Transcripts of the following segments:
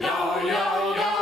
Yo, yo, yo.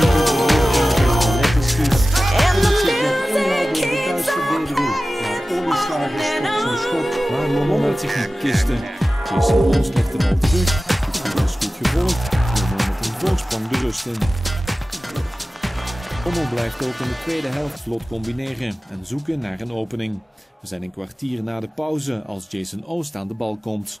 Blijft ook in de tweede helft vlot combineren en zoeken naar een opening. We zijn een kwartier na de pauze als Jason Oost aan de bal komt.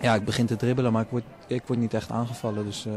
Ja, ik begin te dribbelen, maar ik word, ik word niet echt aangevallen. Dus uh,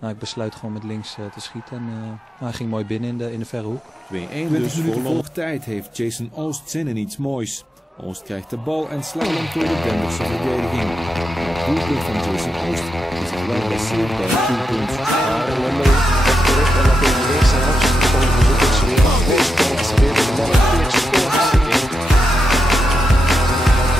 nou, ik besluit gewoon met links uh, te schieten. En uh, hij ging mooi binnen in de, in de verre hoek. 2-1 dus voor tijd heeft Jason Oost zin in iets moois. Oost krijgt de bal en slaat hem door de Denverse verdediging. Het doelpunt van Jason Oost is wel geblesseerd bij het doelpunt.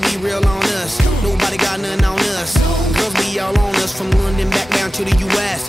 To be real on us. Nobody got nothing on us. Girls be all on us from London back down to the US.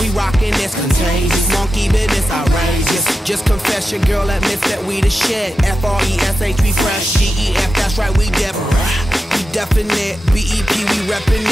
We rockin' this contagious, monkey business outrageous. Just confess your girl admits that we the shit. F R E S H we fresh, G E F that's right we Deborah. We definite, B E P we reppin' it.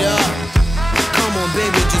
baby, just